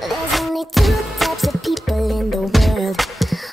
There's only two types of people in the world.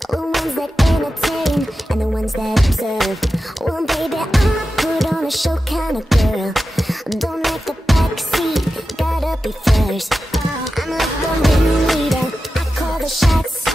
The ones that entertain and the ones that observe. Well, baby, I put on a show kind of girl. Don't like the backseat, gotta be first. I'm like the ringleader, I call the shots.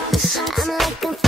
I'm like a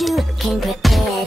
you can't prepare.